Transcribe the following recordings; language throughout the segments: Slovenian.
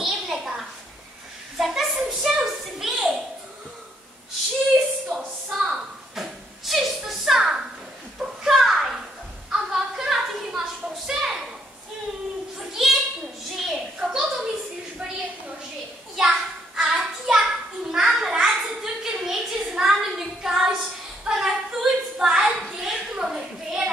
Evening.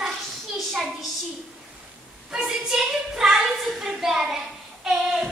cela hiša diši. Pa začeli pravico prebere. Ej,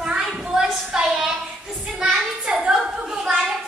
najboljš pa je, da se mamica dolgo pogovarja